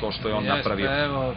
to što je on Jeste, napravio. evo,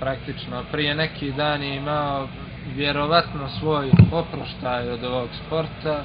praktično prije neki dan je imao vjerovatno svoj oproštaj od ovog sporta.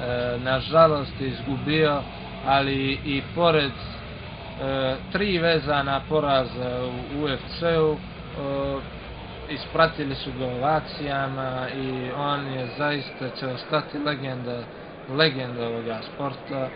E, nažalost izgubio, ali i pored e, tri vezana poraza u UFC-u, e, ispratili su ga ovacijama i on je zaista će ostati legenda, legenda ovoga sporta. E,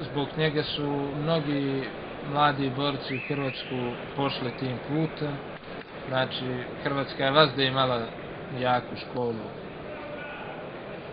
zbog njega su mnogi mladi borci u Hrvatsku pošli tim putem. Znači, Hrvatska je vazda imala jaku školu.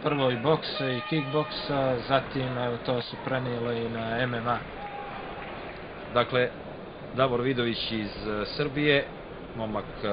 Prvo i boksa i kickboksa, zatim evo, to se prenijelo i na MMA. Dakle, Davor Vidović iz e, Srbije, momak e,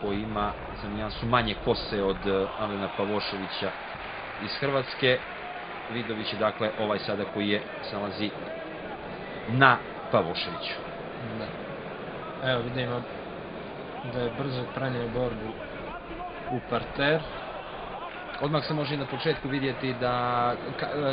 koji ima za nijansu manje kose od e, Alena Pavoševića iz Hrvatske. Vidović je dakle ovaj sada koji je se nalazi na Pavoševiću. Da. Evo vidimo da je brzo prenio borbu u parter. Odmah se može i na početku vidjeti da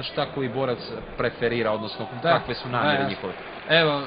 šta koji borac preferira, odnosno Da. kakve su namjere Da, njihove. Evo,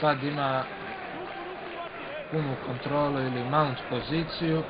sad ima punu kontrolu ili mount poziciju.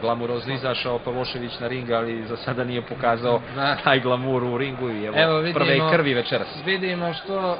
Glamurozno izašao Pavošević na ring, ali za sada nije pokazao Da. taj glamur u ringu i evo, Evo vidimo, prve krvi večeras. Vidimo što, e,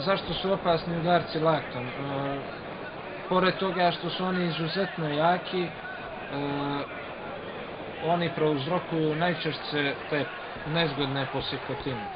zašto su opasni udarci laktom. E, pored toga što su oni izuzetno jaki, e, oni prouzrokuju najčešće te nezgodne posekotine.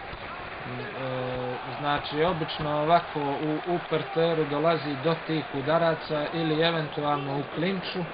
Znači, obično ovako u, u parteru dolazi do tih udaraca ili eventualno u klinču.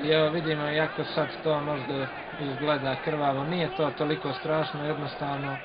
I evo vidimo, iako sad to možda izgleda krvavo, nije to toliko strašno, jednostavno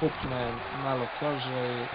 pukne malo kože i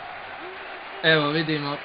evo vidimo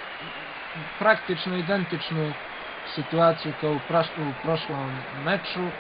praktično identičnu situaciju kao u, praš- u prošlom meču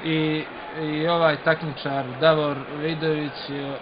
i, i ovaj takmičar Davor Vidović je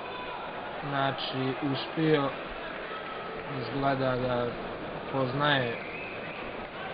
znači uspio izgleda da poznaje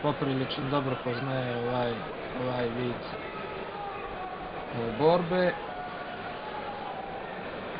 poprilično dobro poznaje ovaj ovaj vid borbe.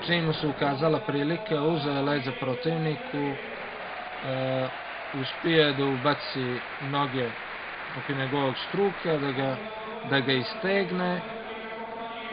Čim mu se ukazala prilika uzeo leđa protivniku e, uspio je da ubaci noge oko njegovog struka da ga, da ga istegne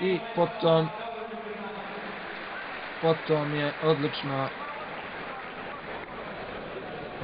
i potom potom je odlično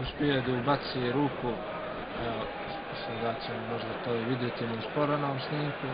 uspio je da ubaci ruku evo, sada ćemo možda to i vidjeti na usporenom snimku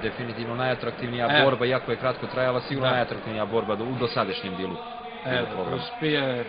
Definitivno najatraktivnija Evo. borba, iako je kratko trajala, sigurno Da. najatraktivnija borba do, u dosadašnjem dijelu. Evo, programa. uspio je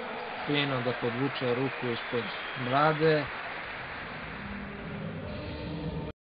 fino da podvuče ruku ispod brade